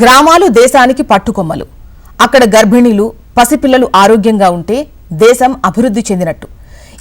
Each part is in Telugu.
గ్రామాలు దేశానికి పట్టుకొమ్మలు. అక్కడ గర్భిణీలు పసిపిల్లలు ఆరోగ్యంగా ఉంటే దేశం అభివృద్ధి చెందినట్టు.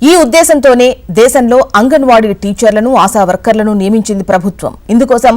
ఈ ఉద్దేశంతోనే దేశంలో అంగన్వాడీ టీచర్లను ఆశా వర్కర్లను నియమించింది ప్రభుత్వం. ఇందుకోసం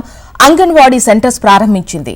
అంగన్వాడీ సెంటర్స్ ప్రారంభించింది.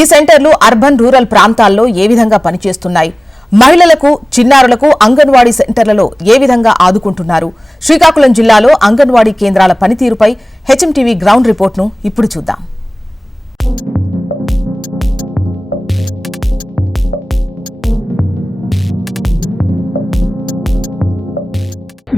ఈ సెంటర్లు అర్బన్ రూరల్ ప్రాంతాల్లో ఏ విధంగా పనిచేస్తున్నాయి? మహిళలకు చిన్నారులకు అంగన్వాడీ సెంటర్లలో ఏ విధంగా ఆదుకుంటున్నారు? శ్రీకాకుళం జిల్లాలో అంగన్వాడీ కేంద్రాల పనితీరుపై హెచ్ఎంటీవీ గ్రౌండ్ రిపోర్ట్ను ఇప్పుడు చూద్దాం.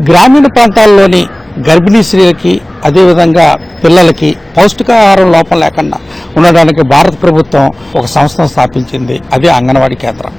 గ్రామీణ ప్రాంతాల్లోని గర్భిణీ స్త్రీలకి అదేవిధంగా పిల్లలకి పౌష్టికాహారం లోపం లేకుండా ఉండడానికి భారత ప్రభుత్వం ఒక సంస్థను స్థాపించింది. అదే అంగన్వాడీ కేంద్రం.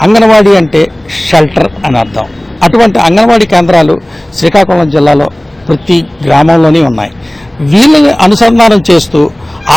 అంగన్వాడీ అంటే షెల్టర్ అని అర్థం. అటువంటి అంగన్వాడీ కేంద్రాలు శ్రీకాకుళం జిల్లాలో ప్రతి గ్రామంలోనే ఉన్నాయి. వీళ్ళని అనుసంధానం చేస్తూ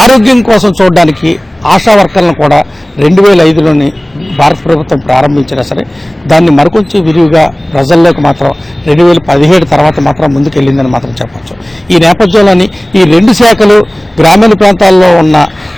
ఆరోగ్యం కోసం చూడడానికి ఆశా వర్కర్లను కూడా రెండు వేల ఐదులోని భారత ప్రభుత్వం ప్రారంభించినా సరే దాన్ని మరికొంచెం విరివిగా ప్రజల్లోకి మాత్రం రెండు వేల పదిహేడు తర్వాత మాత్రం ముందుకెళ్ళిందని మాత్రం చెప్పచ్చు. ఈ నేపథ్యంలోని ఈ రెండు శాఖలు గ్రామీణ ప్రాంతాల్లో ఉన్న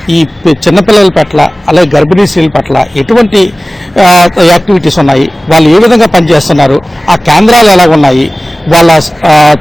ఈ చిన్నపిల్లల పట్ల అలాగే గర్భిణీ స్త్రీల పట్ల ఎటువంటి యాక్టివిటీస్ ఉన్నాయి? వాళ్ళు ఏ విధంగా పనిచేస్తున్నారు? ఆ కేంద్రాలు ఎలా ఉన్నాయి వాళ్ళ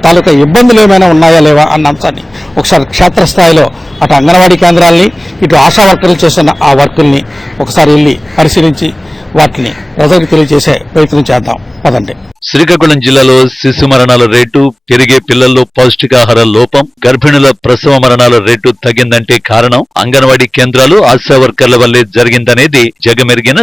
తాలూకా ఇబ్బందులు ఏమైనా ఉన్నాయా లేవా అన్న అంశాన్ని ఒకసారి క్షేత్రస్థాయిలో అటు అంగన్వాడీ కేంద్రాలని ఇటు ఆశా వర్కర్లు చేస్తున్న ఆ వర్కుల్ని ఒకసారి వెళ్ళి పరిశీలించి వాటిని ప్రజలకు తెలియజేసే ప్రయత్నం చేద్దాం. పదండి. శ్రీకాకుళం జిల్లాలో శిశు మరణాల రేటు పెరిగే పిల్లల్లో పౌష్టికాహార లోపం గర్భిణుల ప్రసవ మరణాల రేటు తగ్గిందంటే కారణం అంగన్వాడీ కేంద్రాలు ఆశా వర్కర్ల వల్లే జరిగిందనేది జగమెరిగిన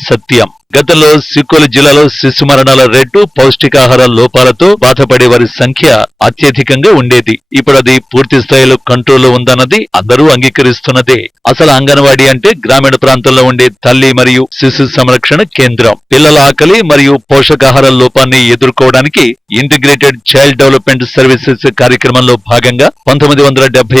సత్యం. గతంలో సిక్కుల జిల్లాలో శిశు మరణాల రేటు పౌష్టికాహార లోపాలతో బాధపడే వారి సంఖ్య అత్యధికంగా ఉండేది. ఇప్పుడు అది పూర్తి స్థాయిలో కంట్రోల్లో ఉందన్నది అందరూ అంగీకరిస్తున్నదే. అసలు అంగన్వాడీ అంటే గ్రామీణ ప్రాంతంలో ఉండే తల్లి మరియు శిశు సంరక్షణ కేంద్రం. పిల్లల ఆకలి మరియు పోషకాహార లోపాన్ని ఎదుర్కోవడానికి ఇంటిగ్రేటెడ్ చైల్డ్ డెవలప్మెంట్ సర్వీసెస్ కార్యక్రమంలో భాగంగా పంతొమ్మిది వందల డెబ్బై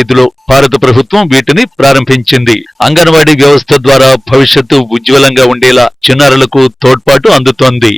ఐదులో భారత ప్రభుత్వం వీటిని ప్రారంభించింది. అంగన్వాడీ వ్యవస్థ ద్వారా భవిష్యత్తు ఉజ్వలంగా ఉండేలా చిన్నారులకు తోడ్పాటు అందుతోంది.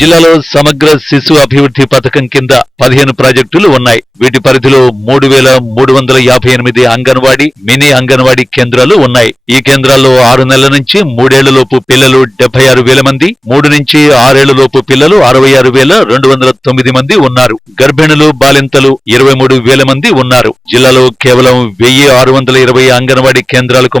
జిల్లాలో సమగ్ర శిశు అభివృద్ధి పథకం కింద పదిహేను ప్రాజెక్టులు ఉన్నాయి. వీటి పరిధిలో మూడు వేల మూడు వందల యాభై ఎనిమిది అంగన్వాడీ మినీ అంగన్వాడీ కేంద్రాలు ఉన్నాయి. ఈ కేంద్రాల్లో ఆరు నెలల నుంచి మూడేళ్ళ లోపు పిల్లలు డెబ్బై ఆరు వేల మంది మూడు నుంచి ఆరేళ్ళ లోపు పిల్లలు అరవై ఆరు వేల రెండు వందల తొమ్మిది మంది ఉన్నారు. గర్భిణులు బాలింతలు ఇరవై మూడు వేల మంది ఉన్నారు. జిల్లాలో కేవలం వెయ్యి ఆరు వందల ఇరవై అంగన్వాడీ కేంద్రాలకు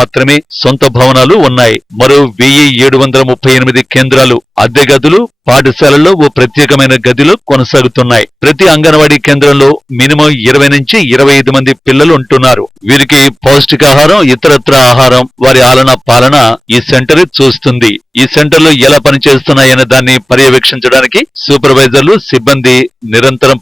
మాత్రమే సొంత భవనాలు ఉన్నాయి. మరో వెయ్యి ఏడు వందల ముప్పై ఎనిమిది కేంద్రాలు అద్దె గదులు పాఠశాలల్లో ఓ ప్రత్యేకమైన గదిలో కొనసాగుతున్నాయి. ప్రతి అంగన్వాడీ కేంద్రంలో మినిమం ఇరవై నుంచి ఇరవై ఐదు మంది పిల్లలు ఉంటున్నారు. వీరికి పౌష్టికాహారం ఇతరత్ర ఆహారం వారి ఆలన పాలన ఈ సెంటర్ చూస్తుంది. ఈ సెంటర్లు ఎలా పనిచేస్తున్నాయనే దాన్ని పర్యవేక్షించడానికి సూపర్వైజర్లు సిబ్బంది నిరంతరం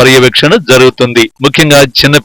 పర్యవేక్షణ జరుగుతుంది. ముఖ్యంగా చిన్న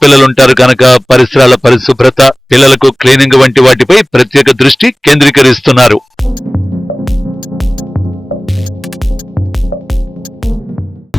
కనుక పరిసరాల పరిశుభ్రత పిల్లలకు క్లీనింగ్ వంటి వాటిపై ప్రత్యేక దృష్టి కేంద్రీకరిస్తున్నారు.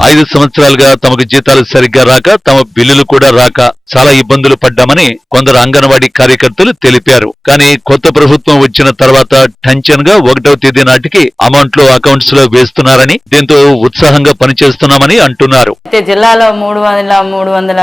ఐదు సంవత్సరాలుగా తమకు జీతాలు సరిగ్గా రాక తమ బిల్లులు కూడా రాక చాలా ఇబ్బందులు పడ్డామని కొందరు అంగన్వాడీ కార్యకర్తలు తెలిపారు. కానీ కొత్త ప్రభుత్వం వచ్చిన తర్వాత టెన్షన్గా ఒకటవ తేదీ నాటికి అమౌంట్లు అకౌంట్స్లో వేస్తున్నారని దీంతో ఉత్సాహంగా పనిచేస్తున్నామని అంటున్నారు. అయితే జిల్లాలో మూడు వందల మూడు వందల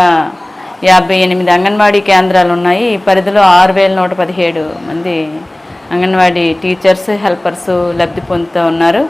యాభై ఎనిమిది అంగన్వాడీ కేంద్రాలు ఉన్నాయి. ఈ పరిధిలో ఆరు వేల నూట పదిహేడు మంది అంగన్వాడీ టీచర్స్ హెల్పర్స్ లబ్ధి పొందుతూ ఉన్నారు.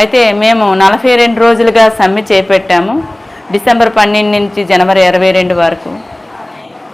అయితే మేము నలభై రెండు రోజులుగా సమ్మె చేపట్టాము డిసెంబర్ పన్నెండు నుంచి జనవరి ఇరవై రెండు వరకు.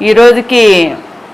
ఈ రోజుకి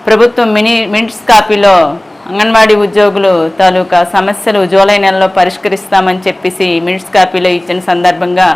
ప్రభుత్వం మినీ మినిట్స్ కాపీలో అంగన్వాడీ ఉద్యోగులు తాలూకా సమస్యలు జూలై నెలలో పరిష్కరిస్తామని చెప్పేసి మినిట్స్ కాపీలో ఇచ్చిన సందర్భంగా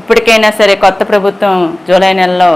ఇప్పటికైనా సరే కొత్త ప్రభుత్వం జూలై నెలలో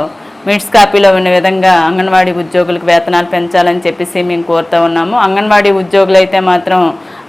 మినిట్స్ కాపీలో ఉన్న విధంగా అంగన్వాడీ ఉద్యోగులకు వేతనాలు పెంచాలని చెప్పేసి మేము కోరుతూ ఉన్నాము. అంగన్వాడీ ఉద్యోగులు అయితే మాత్రం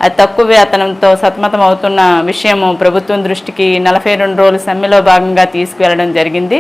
అది తక్కువ వేతనంతో సతమతం అవుతున్న విషయము ప్రభుత్వం దృష్టికి నలభై రెండు రోజుల సమ్మెలో భాగంగా తీసుకువెళ్ళడం జరిగింది.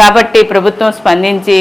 కాబట్టి ప్రభుత్వం స్పందించి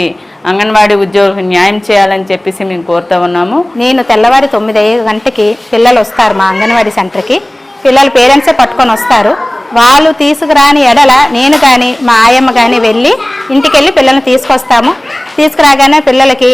అంగన్వాడీ ఉద్యోగులకు న్యాయం చేయాలని చెప్పేసి మేము కోరుతూ ఉన్నాము. నేను తెల్లవారి తొమ్మిది ఐదు గంటకి పిల్లలు వస్తారు మా అంగన్వాడీ సెంటర్కి. పిల్లలు పేరెంట్సే పట్టుకొని వస్తారు. వాళ్ళు తీసుకురాని ఎడల నేను కానీ మా ఆయమ్మ కానీ వెళ్ళి ఇంటికి వెళ్ళి పిల్లల్ని తీసుకొస్తాము. తీసుకురాగానే పిల్లలకి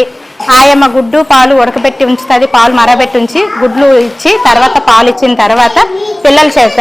ఆయమ్మ గుడ్డు పాలు ఉడకబెట్టి ఉంచుతుంది పాలు మరబెట్టి ఉంచి గుడ్లు ఇచ్చి తర్వాత పాలు ఇచ్చిన తర్వాత పిల్లల చేత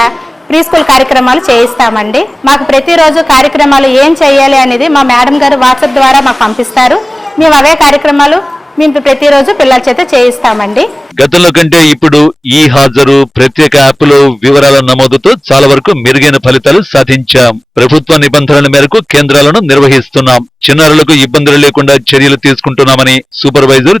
ప్రీ స్కూల్ కార్యక్రమాలు చేయిస్తామండి. మాకు ప్రతిరోజు కార్యక్రమాలు ఏం చేయాలి అనేది మా మేడం గారు వాట్సాప్ ద్వారా మాకు పంపిస్తారు. మేము అవే కార్యక్రమాలు మేము ప్రతిరోజు పిల్లల చేత చేయిస్తామండి. గతంలో కంటే ఇప్పుడు ఈ హాజరు ప్రత్యేక యాప్లో వివరాల నమోదుతో చాలా వరకు మెరుగైన ఫలితాలు సాధించాం. ప్రభుత్వ నిబంధనల మేరకు కేంద్రాలను నిర్వహిస్తున్నాం. చిన్నారులకు ఇబ్బందులు లేకుండా చర్యలు తీసుకుంటున్నామని సూపర్వైజర్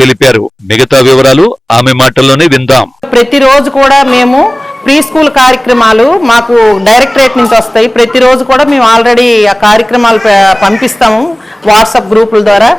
తెలిపారు. మిగతా వివరాలు ఆమె మాటల్లోనే విందాం. ప్రతిరోజు కూడా మేము ప్రీ స్కూల్ కార్యక్రమాలు మాకు డైరెక్టరేట్ నుంచి వస్తాయి. ప్రతిరోజు కూడా మేము ఆల్రెడీ ఆ కార్యక్రమాలు పంపిస్తాము వాట్సాప్ గ్రూపుల ద్వారా.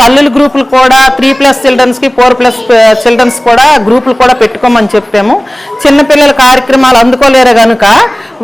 తల్లుల గ్రూపులు కూడా త్రీ ప్లస్ చిల్డ్రన్స్కి ఫోర్ ప్లస్ చిల్డ్రన్స్ కూడా గ్రూపులు కూడా పెట్టుకోమని చెప్పాము. చిన్నపిల్లల కార్యక్రమాలు అందుకోలేరు కనుక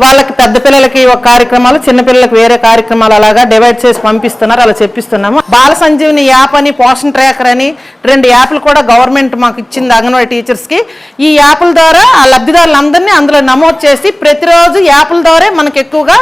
వాళ్ళకి పెద్ద పిల్లలకి ఒక కార్యక్రమాలు చిన్నపిల్లలకి వేరే కార్యక్రమాలు అలాగా డివైడ్ చేసి పంపిస్తున్నారు అలా చెప్పిస్తున్నాము. బాల సంజీవని యాప్ అని పోషన్ ట్రాకర్ అని రెండు యాప్లు కూడా గవర్నమెంట్ మాకు ఇచ్చింది అంగన్వాడీ టీచర్స్కి. ఈ యాప్ల ద్వారా ఆ లబ్ధిదారులందరూ లబ్ధిదారులందరినీ అందులో నమోదు చేసి ప్రతిరోజు యాప్ల ద్వారా మనకు ఎక్కువగా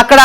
అక్కడ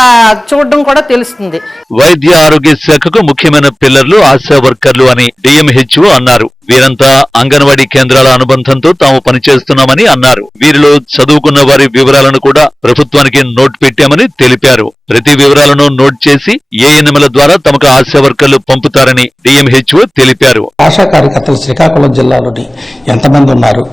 చూడడం కూడా తెలుస్తుంది. వైద్య ఆరోగ్య శాఖకు ముఖ్యమైన పిల్లర్లు ఆశా వర్కర్లు అని డిఎంహెచ్ఓ అన్నారు. వీరంతా అంగన్వాడీ కేంద్రాల అనుబంధంతో తాము పనిచేస్తున్నామని అన్నారు. వీరిలో చదువుకున్న వారి వివరాలను కూడా ప్రభుత్వానికి నోట్ పెట్టామని తెలిపారు. ప్రతి వివరాలను నోట్ చేసి ఏఎన్ఎంల ద్వారా తమకు ఆశా వర్కర్లు పంపుతారని డిఎంహెచ్ఓ తెలిపారు. ఆశా కార్యకర్తలు శ్రీకాకుళం జిల్లాలోని ఎంతమంది ఉన్నారు?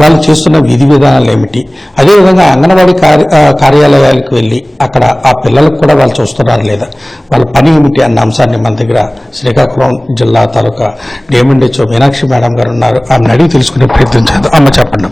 వాళ్ళు చేస్తున్న విధి విధానాలు ఏమిటి? అదేవిధంగా అంగన్వాడీ కార్య కార్యాలయాలకు వెళ్ళి అక్కడ ఆ పిల్లలకు కూడా వాళ్ళు చూస్తున్నారు లేదా? వాళ్ళ పని ఏమిటి అన్న అంశాన్ని మన దగ్గర శ్రీకాకుళం జిల్లా తాలూకా డిఎంహెచ్ఓ మీనాక్షి మేడం గారు ఉన్నారు. ఆమెను అడిగి తెలుసుకునే ప్రయత్నం చేద్దాం. అమ్మ చెప్పండి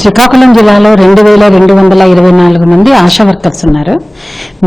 శ్రీకాకుళం జిల్లాలో రెండు వేల రెండు వందల ఇరవై నాలుగు మంది ఆశా వర్కర్స్ ఉన్నారు.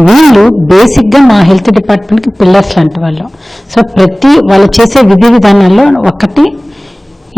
వీళ్ళు బేసిక్గా మా హెల్త్ డిపార్ట్మెంట్కి పిల్లర్స్ లాంటి వాళ్ళు. సో ప్రతి వాళ్ళు చేసే విధి విధానాల్లో ఒకటి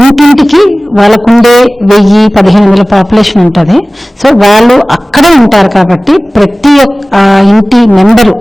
ఇంటింటికి వాళ్ళకుండే వెయ్యి పదిహేను వందల పాపులేషన్ ఉంటుంది. సో వాళ్ళు అక్కడే ఉంటారు కాబట్టి ప్రతి ఒక్క ఇంటి మెంబరు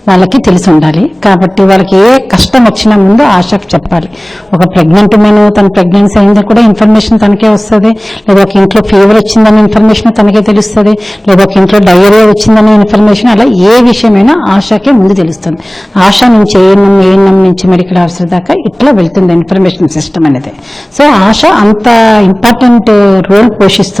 వాళ్ళకి తెలిసి ఉండాలి. కాబట్టి వాళ్ళకి ఏ కష్టం వచ్చినా ముందు ఆశకు చెప్పాలి. ఒక ప్రెగ్నెంట్ మెను తన ప్రెగ్నెన్సీ అయిందో కూడా ఇన్ఫర్మేషన్ తనకే వస్తుంది. లేదా ఒక ఇంట్లో ఫీవర్ వచ్చిందనే ఇన్ఫర్మేషన్ తనకే తెలుస్తుంది. లేదా ఒక ఇంట్లో డయేరియా వచ్చిందనే ఇన్ఫర్మేషన్ అలా ఏ విషయమైనా ఆశకే ముందు తెలుస్తుంది. ఆశ నుంచి ఏఎన్ఎం ఏఎన్ఎం నుంచి మెడికల్ ఆఫీసర్ దాకా ఇట్లా వెళ్తుంది ఇన్ఫర్మేషన్ సిస్టమ్ అనేది. సో ఆశ అంత ఇంపార్టెంట్ రోల్ పోషిస్తూ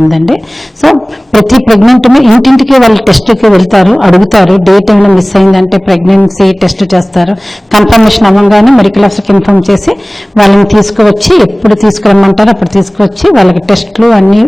ఉందండి. సో ప్రతి ప్రెగ్నెంట్ ఇంటింటికి వాళ్ళు టెస్ట్కి వెళ్తారు అడుగుతారు డేట్ ఏమైనా మిస్ అయిందంటే ప్రెగ్నెన్సీ టెస్ట్ చేస్తారు. కన్ఫర్మేషన్ అవ్వగానే మెడికల్ ఆఫీసర్కి ఇన్ఫార్మ్ చేసి వాళ్ళని తీసుకువచ్చి ఎప్పుడు తీసుకురమ్మంటారో అప్పుడు తీసుకువచ్చి వాళ్ళకి టెస్ట్లు అన్నీ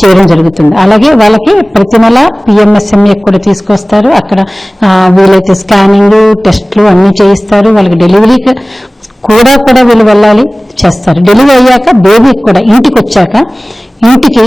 చేయడం జరుగుతుంది. అలాగే వాళ్ళకి ప్రతి నెల పిఎంఎస్ఎంఏ కూడా తీసుకొస్తారు. అక్కడ వీలైతే స్కానింగ్ టెస్ట్లు అన్నీ చేయిస్తారు. వాళ్ళకి డెలివరీకి కూడా కూడా వీళ్ళు వెళ్ళాలి చేస్తారు. డెలివరీ అయ్యాక బేబీకి కూడా ఇంటికి వచ్చాక ఇంటికి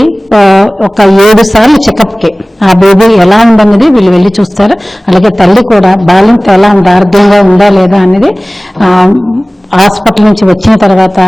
ఒక ఏడు సార్లు చెకప్కి. ఆ బేబీ ఎలా ఉందన్నది వీళ్ళు వెళ్ళి చూస్తారు. అలాగే తల్లి కూడా బాలింత ఎలా ఉంది ఆరోగ్యంగా ఉందా లేదా అనేది హాస్పిటల్ నుంచి వచ్చిన తర్వాత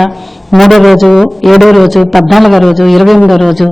మూడో రోజు ఏడో రోజు పద్నాలుగో రోజు ఇరవై ఎనిమిదో రోజు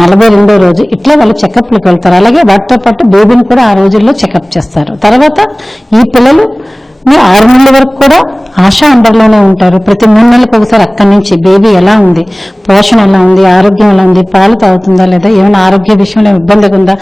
నలభై రెండో రోజు ఇట్లా వాళ్ళు చెకప్లకు వెళ్తారు. అలాగే వాటితో పాటు బేబీని కూడా ఆ రోజుల్లో చెకప్ చేస్తారు. తర్వాత ఈ పిల్లలు మీరు ఆరు నెలల వరకు కూడా ఆశ అండర్లోనే ఉంటారు. ప్రతి మూడు నెలలకు ఒకసారి అక్కడి నుంచి బేబీ ఎలా ఉంది? పోషణ ఎలా ఉంది? ఆరోగ్యం ఎలా ఉంది? పాలు తాగుతుందా లేదా? ఏమైనా ఆరోగ్య విషయంలో ఇబ్బందిగా ఉందా?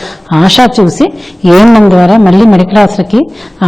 ఆశా చూసి ఏఎన్ఎం ద్వారా మళ్ళీ మెడికల్ ఆఫీసర్కి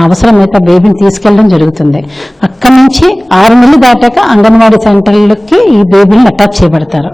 అవసరమైతే బేబీని తీసుకెళ్ళడం జరుగుతుంది. అక్కడి నుంచి ఆరు నెలలు దాటాక అంగన్వాడీ సెంటర్లకి ఈ బేబీని అటాచ్ చేయబడతారు.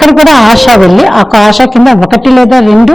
అక్కడ కూడా ఆశా వెళ్ళి ఆ ఆశ కింద ఒకటి లేదా రెండు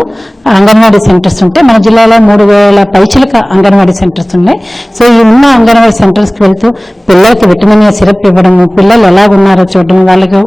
అంగన్వాడీ సెంటర్స్ ఉంటాయి మన జిల్లాలో మూడు వేల పైచిలక అంగన్వాడీ సెంటర్స్ ఉన్నాయి. సో ఈ ఉన్న అంగన్వాడీ సెంటర్స్కి వెళ్తూ పిల్లలకి విటమిన్ ఏ సిరప్ ఇవ్వడము పిల్లలు ఎలా ఉన్నారో చూడడం వాళ్ళకి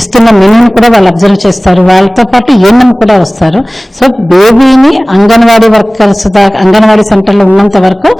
ఇస్తున్న మెనూని కూడా వాళ్ళు అబ్జర్వ్ చేస్తారు. వాళ్ళతో పాటు ఏఎన్ఎం కూడా వస్తారు. సో బేబీని అంగన్వాడీ వర్కర్స్ దాకా అంగన్వాడీ సెంటర్లో ఉన్నంత వరకు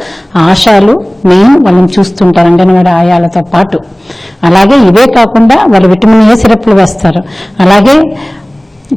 ఆశాలు మెయిన్ వాళ్ళని చూస్తుంటారు అంగన్వాడీ ఆయాలతో పాటు. అలాగే ఇవే కాకుండా వాళ్ళు విటమిన్ ఏ సిరప్లు వేస్తారు. అలాగే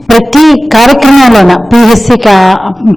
ప్రతి కార్యక్రమంలోన పిహెచ్సి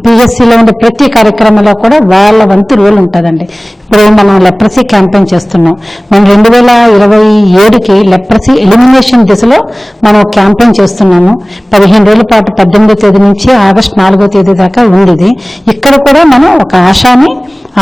పిహెచ్సిలో ఉండే ప్రతి కార్యక్రమంలో కూడా వాళ్ళ వంతు రోల్ ఉంటుందండి. ఇప్పుడు మనం లెప్రసీ క్యాంపెయిన్ చేస్తున్నాం. మనం రెండు వేల ఇరవై ఏడుకి లెప్రసీ ఎలిమినేషన్ దిశలో మనం క్యాంపెయిన్ చేస్తున్నాము. పదిహేను రోజుల పాటు పద్దెనిమిదో తేదీ నుంచి ఆగస్టు నాలుగో తేదీ దాకా ఉంది ఇది. ఇక్కడ కూడా మనం ఒక ఆశాని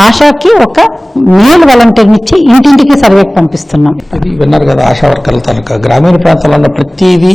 ఆశాకి ఒక మేల్ వాలంటీర్ని ఇచ్చి ఇంటింటికి సర్వేకి పంపిస్తున్నాం. ఇది విన్నారు కదా ఆశా వర్కర్ల తాలూకా. గ్రామీణ ప్రాంతాల్లో ఉన్న ప్రతిదీ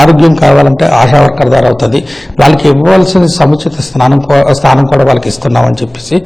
ఆరోగ్యం కావాలంటే ఆశా వర్కర్ ద్వారా అవుతుంది. వాళ్ళకి ఇవ్వాల్సిన సముచిత స్నానం స్థానం కూడా వాళ్ళకి ఇస్తున్నామని చెప్పేసి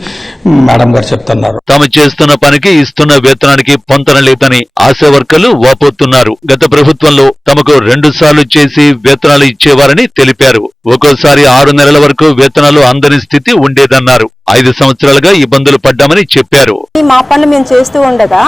మేడం గారు చెప్తున్నారు. తాము చేస్తున్న పనికి ఇస్తున్న వేతనానికి పొంతన లేదని ఆశా వర్కర్లు వాపోతున్నారు. గత ప్రభుత్వంలో తమకు రెండు సార్లు చేసి వేతనాలు ఇచ్చేవారని తెలిపారు. ఒక్కోసారి ఆరు నెలల వరకు వేతనాలు అందని స్థితి ఉండేదన్నారు. ఐదు సంవత్సరాలుగా ఇబ్బందులు పడ్డామని చెప్పారు. మా పనులు మేము చేస్తూ ఉండగా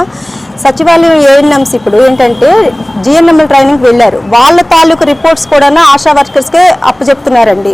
సచివాలయం ఏఎన్ఎంస్ ఇప్పుడు ఏంటంటే జిఎన్ఎంఎల్ ట్రైనింగ్ వెళ్ళారు. వాళ్ళ తాలూకు రిపోర్ట్స్ కూడా ఆశా వర్కర్స్కే అప్పచెప్తున్నారండి.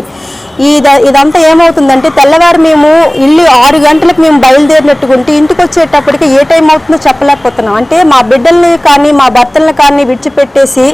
ఇద ఇదంతా ఏమవుతుందంటే తెల్లవారు మేము ఇల్లు ఆరు గంటలకు మేము బయలుదేరినట్టుకుంటే ఇంటికి వచ్చేటప్పటికి ఏ టైం అవుతుందో చెప్పలేకపోతున్నాం. అంటే మా బిడ్డల్ని కానీ మా భర్తల్ని కానీ విడిచిపెట్టేసి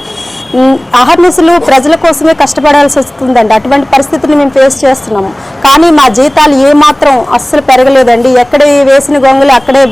ఉమ్, అహర్నిశలు ప్రజల కోసమే కష్టపడాల్సి వస్తుందండి. అటువంటి పరిస్థితిని మేము ఫేస్ చేస్తున్నాము. కానీ మా జీతాలు ఏమాత్రం అస్సలు పెరగలేదండి. ఎక్కడ వేసిన గొంగులు అక్కడే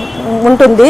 ఉంటుంది.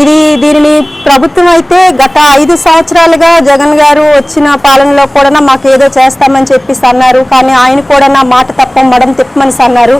ఇది దీనిని ప్రభుత్వం అయితే గత ఐదు సంవత్సరాలుగా జగన్ గారు వచ్చిన పాలనలో కూడా మాకు ఏదో చేస్తామని చెప్పేసి అన్నారు. కానీ ఆయన కూడా నా మాట తప్ప మడం తిప్పమని అన్నారు.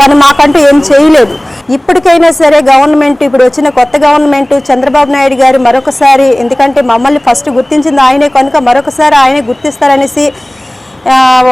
కానీ మాకంటూ ఏం చేయలేదు. ఇప్పటికైనా సరే గవర్నమెంట్ ఇప్పుడు వచ్చిన కొత్త గవర్నమెంట్ చంద్రబాబు నాయుడు గారు మరొకసారి ఎందుకంటే మమ్మల్ని ఫస్ట్ గుర్తించింది ఆయనే కనుక మరొకసారి ఆయనే గుర్తిస్తారనేసి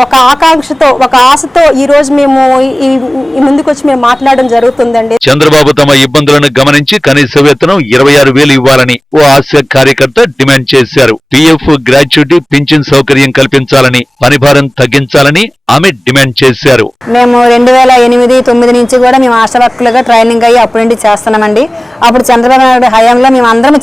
ఒక ఆకాంక్షతో ఒక ఆశతో ఈ రోజు మేము ఈ ఈ ముందుకు వచ్చి మేము మాట్లాడడం జరుగుతుందండి. చంద్రబాబు తమ ఇబ్బందులను గమనించి కనీస వేతనం ఇరవై ఆరు వేలు ఇవ్వాలని ఓ ఆశ కార్యకర్త డిమాండ్ చేశారు. పీఎఫ్ గ్రాట్యుటీ పింఛన్ సౌకర్యం కల్పించాలని పనిభారం తగ్గించాలని ఆమె డిమాండ్ చేశారు. మేము రెండు వేల ఎనిమిది తొమ్మిది నుంచి కూడా మేము ఆశా వర్కులుగా ట్రైనింగ్ అయ్యి అప్పటి నుండి చేస్తున్నామండి. అప్పుడు చంద్రబాబు నాయుడు హయాంలో మేము అందరం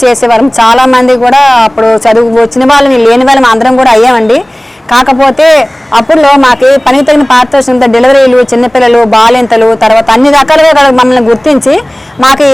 చేసేవాళ్ళం. చాలా మంది కూడా అప్పుడు చదువు వచ్చిన వాళ్ళు లేని వాళ్ళు. అందరం కూడా అయ్యామండి. కాకపోతే అప్పుడులో మాకు పనికి తగిన పారితోషికంతో డెలివరీలు చిన్నపిల్లలు బాలింతలు తర్వాత అన్ని రకాలుగా మమ్మల్ని గుర్తించి మాకు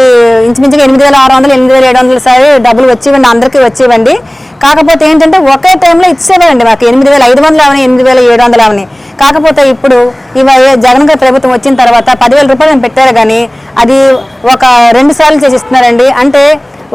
ఇంచుమించుగా ఎనిమిది వేల ఆరు వందలు ఎనిమిది వేల ఏడు వందలు సరే డబ్బులు వచ్చేవండి అందరికీ వచ్చేవండి. కాకపోతే ఏంటంటే ఒకే టైంలో ఇచ్చేవారండి మాకు. ఎనిమిది వేల ఐదు వందలు అవని ఎనిమిది వేల ఏడు వందలు అవని. కాకపోతే ఇప్పుడు ఇవి జగన్ గారి ప్రభుత్వం వచ్చిన తర్వాత పదివేల రూపాయలు పెట్టారు కానీ అది ఒక రెండు సార్లు చేసి ఇస్తున్నారండి. అంటే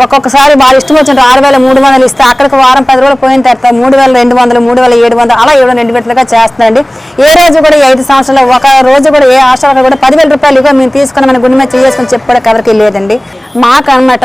ఒక్కొక్కసారి వాళ్ళు ఇష్టం వచ్చిన ఆరు వేల మూడు వందలు ఇస్తే అక్కడికి వారం పది రోజులు పోయిన తర్వాత మూడు వేల రెండు వందలు మూడు వేల ఏడు వందలు అలా ఏడు రెండు విడతలుగా చేస్తుందండి ఏ రోజు కూడా ఐదు సంవత్సరాలు ఒక రోజు కూడా ఏ ఆశ కూడా పదివేల రూపాయలు ఇవ్వ మేము తీసుకుని మన గుండె మీద చేసుకుని చెప్పుకోవడానికి ఎవరికి లేదండి. మాకు అనమాట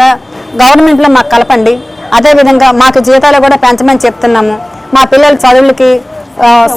గవర్నమెంట్లో మాకు కలపండి. అదేవిధంగా మాకు జీతాలు కూడా పెంచమని చెప్తున్నాము. మా పిల్లల చదువులకి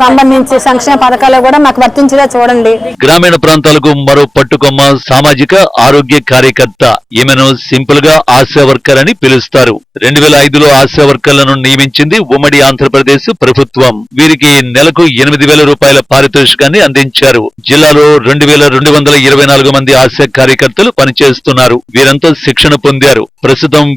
సంబంధించి సంక్షేమ పథకాలు కూడా మాకు వర్తించేలా చూడండి. గ్రామీణ ప్రాంతాలకు మరో పట్టుకొమ్మ సామాజిక ఆరోగ్య కార్యకర్త ఈమెను సింపుల్గా ఆశా వర్కర్ అని పిలుస్తారు. రెండు వేల ఐదులో ఆశా వర్కర్లను నియమించింది ఉమ్మడి ఆంధ్రప్రదేశ్ ప్రభుత్వం. వీరికి నెలకు ఎనిమిది వేల రూపాయల పారితోషికాన్ని అందించారు. జిల్లాలో రెండు వేల రెండు వందల ఇరవై నాలుగు మంది ఆశా కార్యకర్తలు పనిచేస్తున్నారు. వీరంతా శిక్షణ పొందారు. ప్రస్తుతం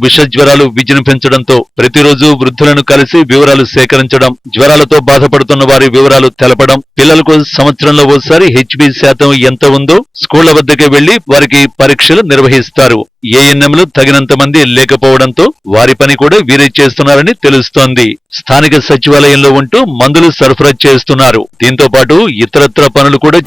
విష జ్వరాలు విజృంభించడంతో ప్రతిరోజు వృద్ధులను కలిసి వివరాలు సేకరించడం జ్వరాలతో బాధపడుతున్న వారి వివరాలు తెలపడం పిల్లలకు సంవత్సరంలో ఓసారి హెచ్బి శాతం ఎంత ఉందో స్కూళ్ళ వద్దకే వెళ్ళి వారికి పరీక్షలు నిర్వహిస్తారు. ఏఎన్ఎంలు తగినంత మంది లేకపోవడంతో వారి పని కూడా వీరే చేస్తున్నారని తెలుస్తోంది. స్థానిక సచివాలయంలో ఉంటూ మందులు సరఫరా చేస్తున్నారు. దీంతో పాటు ఇతరత్ర పనులు కూడా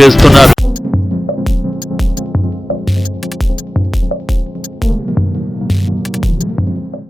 చేస్తున్నారు.